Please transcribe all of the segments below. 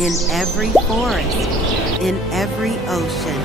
In every forest, in every ocean,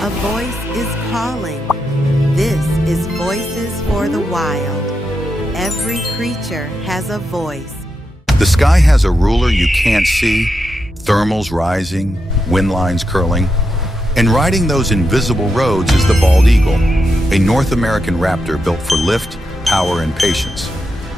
a voice is calling. This is Voices for the Wild. Every creature has a voice. The sky has a ruler you can't see, thermals rising, wind lines curling. And riding those invisible roads is the bald eagle, a North American raptor built for lift, power, and patience.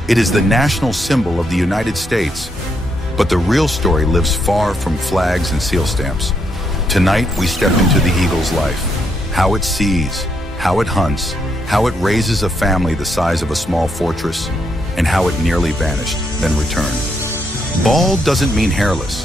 It is the national symbol of the United States, but the real story lives far from flags and seal stamps. Tonight, we step into the eagle's life, how it sees, how it hunts, how it raises a family the size of a small fortress, and how it nearly vanished, then returned. Bald doesn't mean hairless.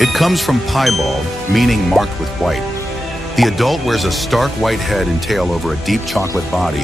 It comes from piebald, meaning marked with white. The adult wears a stark white head and tail over a deep chocolate body,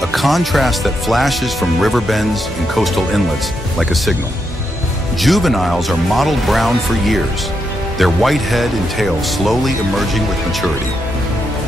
a contrast that flashes from river bends and coastal inlets like a signal. Juveniles are mottled brown for years, their white head and tail slowly emerging with maturity.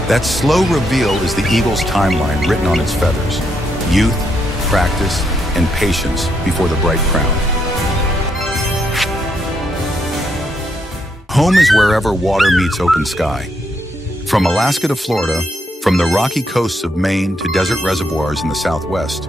That slow reveal is the eagle's timeline written on its feathers. Youth, practice, and patience before the bright crown. Home is wherever water meets open sky. From Alaska to Florida, from the rocky coasts of Maine to desert reservoirs in the southwest,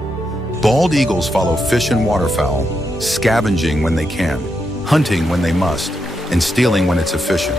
bald eagles follow fish and waterfowl, scavenging when they can, hunting when they must, and stealing when it's efficient.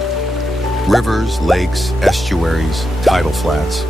Rivers, lakes, estuaries, tidal flats,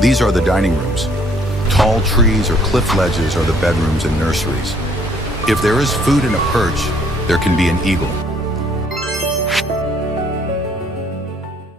these are the dining rooms. Tall trees or cliff ledges are the bedrooms and nurseries. If there is food in a perch, there can be an eagle.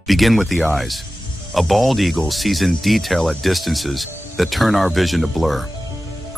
Begin with the eyes. A bald eagle sees in detail at distances that turn our vision to blur.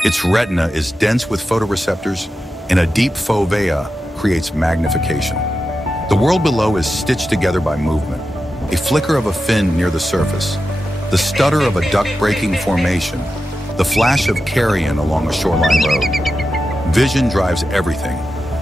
Its retina is dense with photoreceptors, and a deep fovea creates magnification. The world below is stitched together by movement, a flicker of a fin near the surface, the stutter of a duck-breaking formation, the flash of carrion along a shoreline road. Vision drives everything,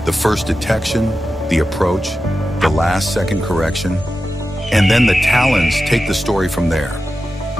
the first detection, the approach, the last second correction, and then the talons take the story from there.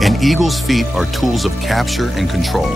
An eagle's feet are tools of capture and control.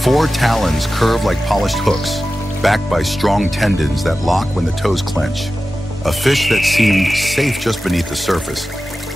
Four talons curve like polished hooks, backed by strong tendons that lock when the toes clench. A fish that seemed safe just beneath the surface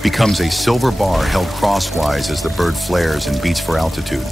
becomes a silver bar held crosswise as the bird flares and beats for altitude.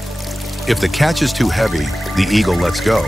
If the catch is too heavy, the eagle lets go.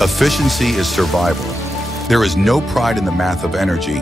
Efficiency is survival. There is no pride in the math of energy,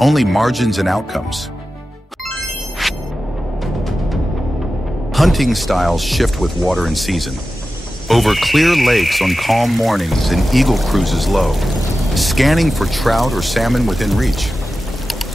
only margins and outcomes. Hunting styles shift with water and season. Over clear lakes on calm mornings, an eagle cruises low, scanning for trout or salmon within reach.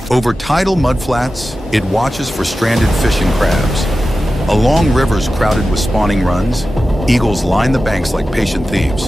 Over tidal mudflats, it watches for stranded fish and crabs. Along rivers crowded with spawning runs, eagles line the banks like patient thieves.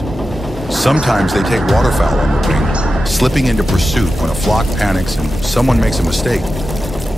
Sometimes they take waterfowl on the wing, slipping into pursuit when a flock panics and someone makes a mistake.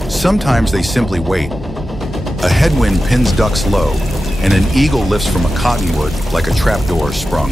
Sometimes they simply wait. A headwind pins ducks low, and an eagle lifts from a cottonwood like a trapdoor sprung.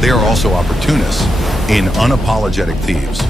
They are also opportunists and unapologetic thieves.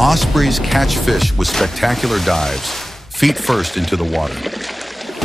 Ospreys catch fish with spectacular dives, feet first into the water.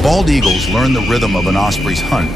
Bald eagles learn the rhythm of an osprey's hunt,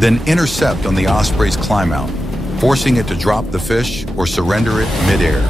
then intercept on the osprey's climb out, forcing it to drop the fish or surrender it midair.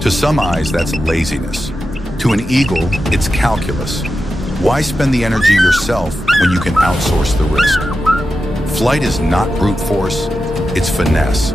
To some eyes, that's laziness. To an eagle, it's calculus. Why spend the energy yourself when you can outsource the risk? Flight is not brute force, it's finesse.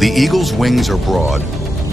The eagle's wings are broad,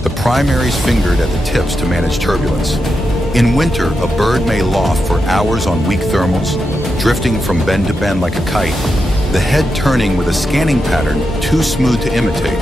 the primaries fingered at the tips to manage turbulence. In winter, a bird may loft for hours on weak thermals, drifting from bend to bend like a kite, the head turning with a scanning pattern too smooth to imitate.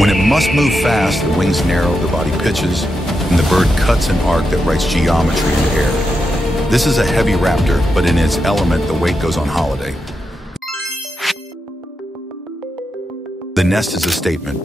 When it must move fast, the wings narrow, the body pitches, and the bird cuts an arc that writes geometry in the air. This is a heavy raptor, but in its element, the weight goes on holiday. The nest is a statement.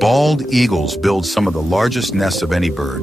Bald eagles build some of the largest nests of any bird.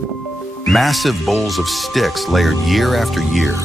Massive bowls of sticks layered year after year,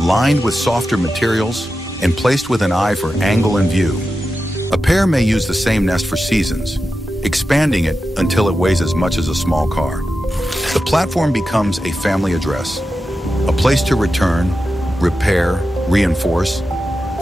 lined with softer materials and placed with an eye for angle and view. A pair may use the same nest for seasons, expanding it until it weighs as much as a small car. The platform becomes a family address, a place to return, repair, reinforce,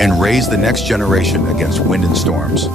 and raise the next generation against wind and storms.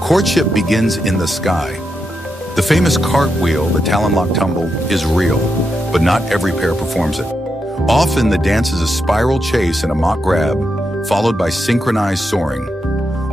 Courtship begins in the sky. The famous cartwheel, the talon lock tumble, is real, but not every pair performs it. Often the dance is a spiral chase and a mock grab, followed by synchronized soaring.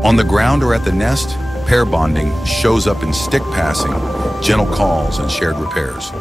On the ground or at the nest, pair bonding shows up in stick passing, gentle calls, and shared repairs.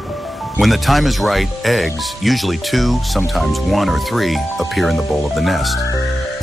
When the time is right, eggs, usually two, sometimes one or three, appear in the bowl of the nest.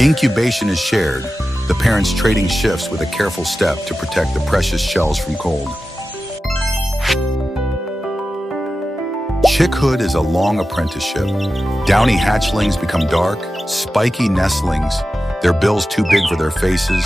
Incubation is shared, the parents trading shifts with a careful step to protect the precious shells from cold. Chickhood is a long apprenticeship. Downy hatchlings become dark, spiky nestlings, their bills too big for their faces,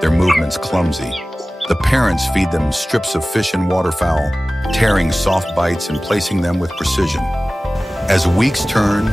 their movements clumsy. The parents feed them strips of fish and waterfowl, tearing soft bites and placing them with precision. As weeks turn,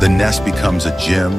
the nest becomes a gym,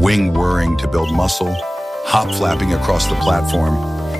wing whirring to build muscle, hop flapping across the platform,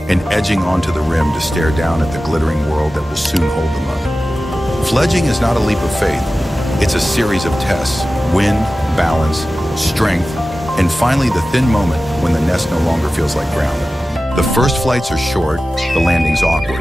and edging onto the rim to stare down at the glittering world that will soon hold them up. Fledging is not a leap of faith. It's a series of tests, wind, balance, strength, and finally the thin moment when the nest no longer feels like ground. The first flights are short, the landings awkward.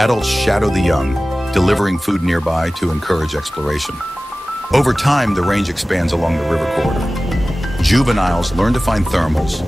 Adults shadow the young, delivering food nearby to encourage exploration. Over time, the range expands along the river corridor. Juveniles learn to find thermals,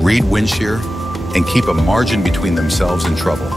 read wind shear, and keep a margin between themselves and trouble.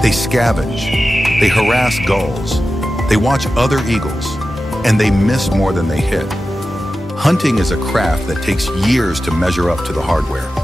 They scavenge, they harass gulls, they watch other eagles, and they miss more than they hit. Hunting is a craft that takes years to measure up to the hardware.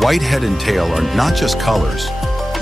White head and tail are not just colors,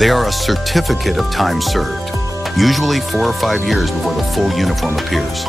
they are a certificate of time served, usually four or five years before the full uniform appears.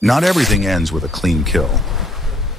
Not everything ends with a clean kill.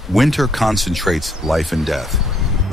Winter concentrates life and death.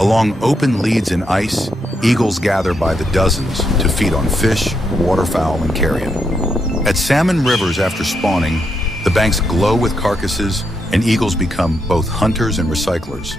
Along open leads in ice, eagles gather by the dozens to feed on fish, waterfowl, and carrion. At salmon rivers after spawning, the banks glow with carcasses and eagles become both hunters and recyclers.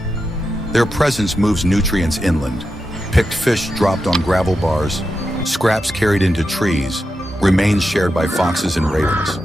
Their presence moves nutrients inland. Picked fish dropped on gravel bars, scraps carried into trees, remains shared by foxes and ravens.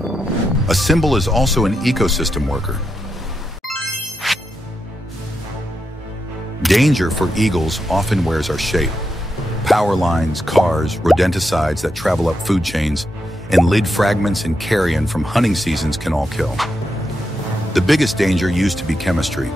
A symbol is also an ecosystem worker. Danger for eagles often wears our shape. Power lines, cars, rodenticides that travel up food chains, and lead fragments and carrion from hunting seasons can all kill. The biggest danger used to be chemistry.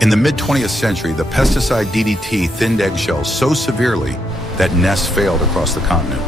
In the mid-20th century, the pesticide DDT thinned eggshells so severely that nests failed across the continent.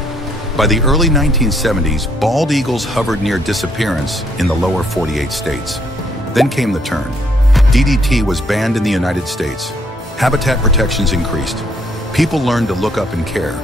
By the early 1970s, bald eagles hovered near disappearance in the lower 48 states. Then came the turn. DDT was banned in the United States. Habitat protections increased. People learned to look up and care.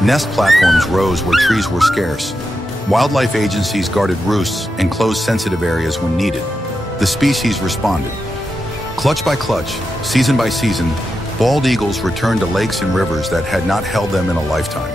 Nest platforms rose where trees were scarce. Wildlife agencies guarded roosts and closed sensitive areas when needed. The species responded. Clutch by clutch, season by season, bald eagles returned to lakes and rivers that had not held them in a lifetime.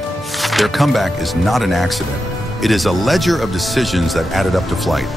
Their comeback is not an accident. It is a ledger of decisions that added up to flight.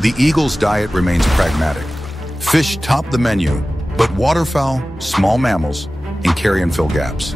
The eagle's diet remains pragmatic. Fish top the menu, but waterfowl, small mammals, and carrion fill gaps.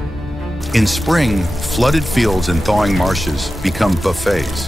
In spring, flooded fields and thawing marshes become buffets.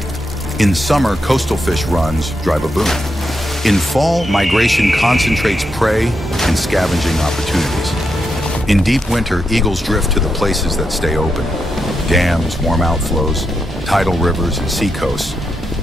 In summer, coastal fish runs drive a boom. In fall, migration concentrates prey and scavenging opportunities. In deep winter, eagles drift to the places that stay open dams, warm outflows, tidal rivers, and seacoasts.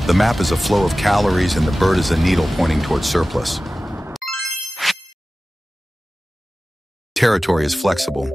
The map is a flow of calories and the bird is a needle pointing towards surplus. Territory is flexible.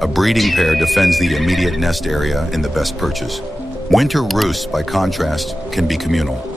A breeding pair defends the immediate nest area in the best perches. Winter roosts, by contrast, can be communal.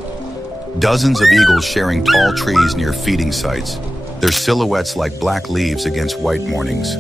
Dozens of eagles sharing tall trees near feeding sites, their silhouettes like black leaves against white mornings.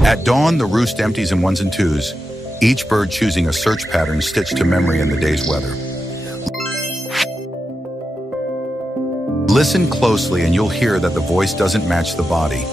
At dawn, the roost empties in ones and twos, each bird choosing a search pattern stitched to memory in the day's weather. Listen closely and you'll hear that the voice doesn't match the body.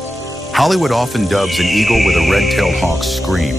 Hollywood often dubs an eagle with a red-tailed hawk's scream.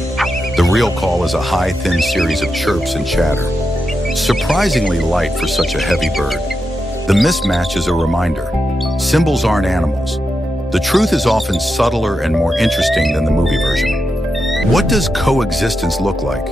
The real call is a high, thin series of chirps and chatter. Surprisingly light for such a heavy bird. The mismatch is a reminder. Symbols aren't animals. The truth is often subtler and more interesting than the movie version. What does coexistence look like?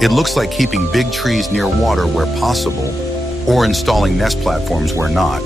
It looks like keeping big trees near water where possible, or installing nest platforms where not.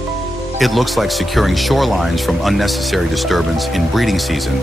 It looks like securing shorelines from unnecessary disturbance in breeding season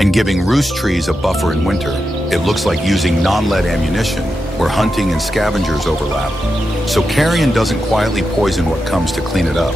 and giving roost trees a buffer in winter, It looks like using non-lead ammunition where hunting and scavengers overlap. So carrion doesn't quietly poison what comes to clean it up.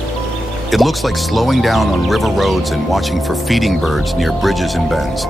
It looks like slowing down on river roads and watching for feeding birds near bridges and bends.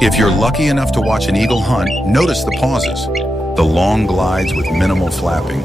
If you're lucky enough to watch an eagle hunt, notice the pauses. The long glides with minimal flapping,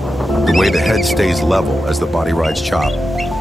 the way the head stays level as the body rides chop,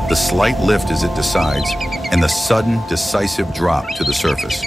the slight lift as it decides, and the sudden, decisive drop to the surface.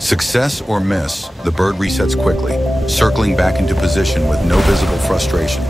Success or miss, the bird resets quickly, circling back into position with no visible frustration.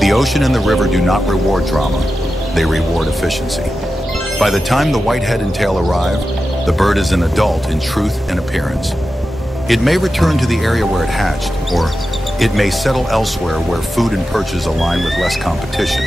The ocean and the river do not reward drama, they reward efficiency. By the time the white head and tail arrive, the bird is an adult in truth and appearance. It may return to the area where it hatched, or it may settle elsewhere where food and perches align with less competition.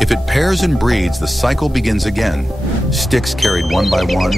If it pairs and breeds, the cycle begins again. Sticks carried one by one,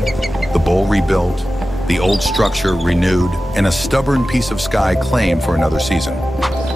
the bowl rebuilt, the old structure renewed, and a stubborn piece of sky claimed for another season.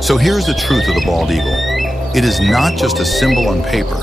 So here's the truth of the bald eagle. It is not just a symbol on paper.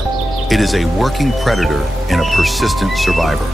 It is a working predator and a persistent survivor.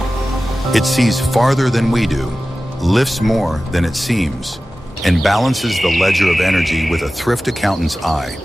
It sees farther than we do, lifts more than it seems, and balances the ledger of energy with a thrift accountant's eye.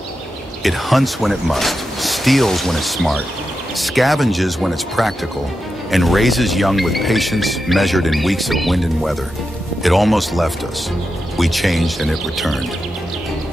It hunts when it must, steals when it's smart, scavenges when it's practical, and raises young with patience measured in weeks of wind and weather. It almost left us. We changed and it returned.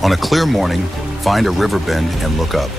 On a clear morning, find a river bend and look up.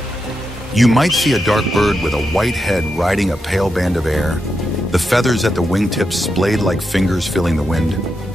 You might see a dark bird with a white head riding a pale band of air, the feathers at the wingtips splayed like fingers feeling the wind.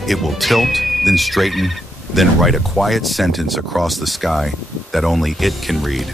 It will tilt, then straighten, then write a quiet sentence across the sky that only it can read.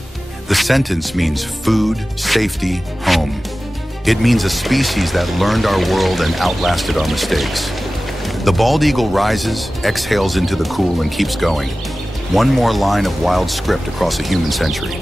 The sentence means food, safety, home. It means a species that learned our world and outlasted our mistakes. The bald eagle rises, exhales into the cool, and keeps going. One more line of wild script across a human century.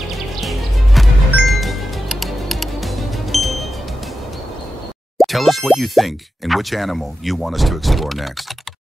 Tell us what you think and which animal you want us to explore next.